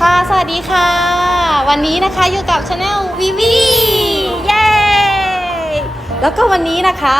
ค่ะ สวัสดีค่ะ วันนี้นะคะอยู่กับช anel วิวีเย้แล้วก็วันนี้นะคะ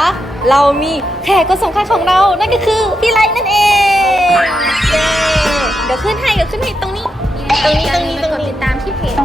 เรามีแขกคนสำคัญของเรา นั่นก็คือพี่ไลท์นั่นเองเย้เดี๋ยวขึ้นให้เดี๋ยวขึ้นให้ตรงนี้ ตรงนี้ตรงนี้ตรงนี้ติดตามที่เพจ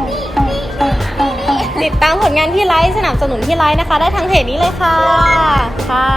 ติดตามผลงานพี่ไลท์สนับสนุนพี่ไลท์นะคะ ได้ทางเพจนี้เลยค่ะค่ะ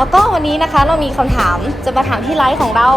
แล้วก็วันนี้นะคะเรามีคำถามจะมาถามพี่ไลท์ของเรา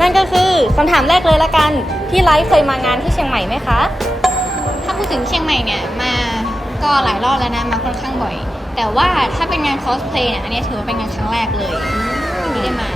นั่นก็คือคำถามแรกเลยละกันพี่ไลท์เคยมางานที่เชียงใหม่ไหมคะ ถ้าพูดถึงเชียงใหม่เนี่ยมาก็หลายรอบแล้วนะมาค่อนข้างบ่อย แต่ว่าถ้าเป็นงานคอสเพลย์เนี่ยอันนี้ถือว่าเป็นงานครั้งแรกเลยที่ได้มา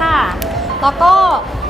ค่ะ แล้วก็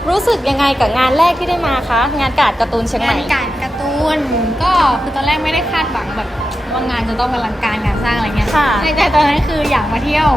รู้สึกยังไงกับงานแรกที่ได้มาคะงานการ์ดการ์ตูนเชียงใหงาม่นการการ์ตูนก็คือตอนแรกไม่ได้คาดหวังแบบว่างานจะต้องอลังการงานสร้างอะไรเงี้ยค่ะในใจตอนนั้นคืออยากมาเที่ยว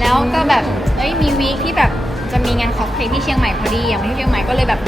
แล้วก็แบบเอ้ยมีวีคที่แบบจะมีงานคอสเพลย์ที่เชียงใหม่พอดีอยากมาที่เชียงใหม่ก็เลยแบบ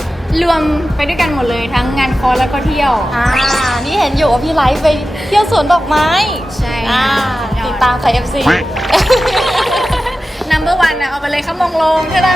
รวมไปด้วยกันหมดเลยทั้งงานคอสแล้วก็เที่ยว อ่า นี่เห็นอยู่ว่าพี่ไลท์ไปเที่ยวสวนดอกไม้ ใช่อ่าสุดยอดติดตามใคร FC number one นะเอาไปเลยข้ามองลงใช่ไหม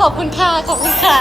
ขอบคุณค่ะขอบคุณค่ะ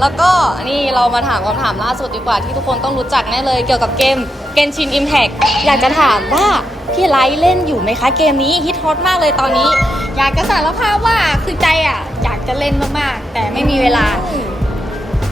แล้วก็นี่เรามาถามคำถามล่าสุดดีกว่าที่ทุกคนต้องรู้จักแน่เลยเกี่ยวกับเกม เกนชินอิมแพกอยากจะถามว่าพี่ไลท์เล่นอยู่ไหมคะเกมนี้ฮิตฮอตมากเลยตอนนี้ อยากจะสารภาพว่าคือใจอะ อยากจะเล่นมากๆ แต่ไม่มีเวลา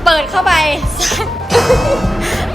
เปิดเข้าไป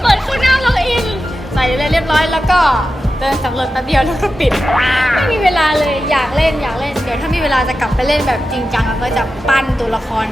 เปิดเข้าหน้าล็อกอินใส่เลยเรียบร้อยแล้วก็เดินสำรวจแป๊บเดียวแล้วก็ปิด ไม่มีเวลาเลยอยากเล่นอยากเล่นเดี๋ยวถ้ามีเวลาจะกลับไปเล่นแบบจริงจังแล้วก็จะปั้นตัวละคร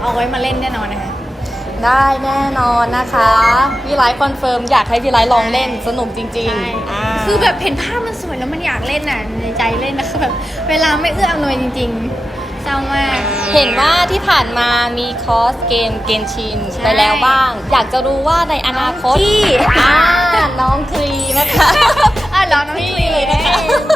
เอาไว้มาเล่นแน่นอนนะคะ ได้แน่นอนนะคะพี่ไลท์คอนเฟิร์มอยากให้พี่ไลท์ลองเล่นสนุกจริงใช่ๆอ่าคือแบบเห็นภาพมันสวยแล้วมันอยากเล่นอะในใจเล่นนะคือแบบเวลาไม่เอื้ออำนวยจริงๆเศร้ามาก เห็นว่าที่ผ่านมามีคอร์สเกมเกนชินใช่ไปแล้วบ้าง อยากจะรู้ว่าในอนาคตน้องกี้ อ่าน้องครีนะคะ อะเหรอน้อง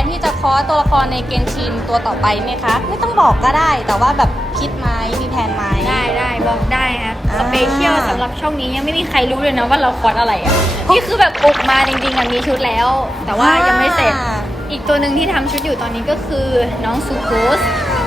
นที่จะคอร์สตัวละครในเกนชินตัวต่อไปไหมคะ ไม่ต้องบอกก็ได้ แต่ว่าแบบคิดไหมมีแผนไหม ได้ได้บอกได้ครับอ่า สเปเชียลสำหรับช่องนี้ยังไม่มีใครรู้เลยนะว่าเราคอร์สอะไรอะนี่คือแบบอุกมาจริงๆอะมีชุดแล้ว แต่ว่ายังไม่เสร็จ อ่าอีกตัวหนึ่งที่ทำชุดอยู่ตอนนี้ก็คือน้องซูโกส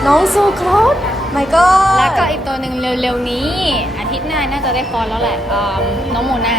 น้องซูโครสไม่ก็แล้วก็อีกตัวหนึ่งเร็วๆนี้ อาทิตย์หน้าน่าจะได้คอร์สแล้วแหละอ่าน้องโมนา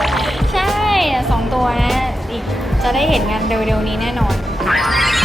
ใได้เห็นงานเร็วๆนี้แน่นอน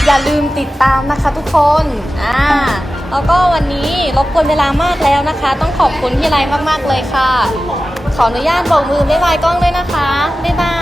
อย่าลืมติดตามนะคะทุกคน อ่า แล้วก็วันนี้รบกวนเวลามากแล้วนะคะ ต้องขอบคุณพี่ไรมากๆเลยค่ะ ขออนุญาตโบกมือบ๊ายบายกล้องด้วยนะคะ บ๊ายบาย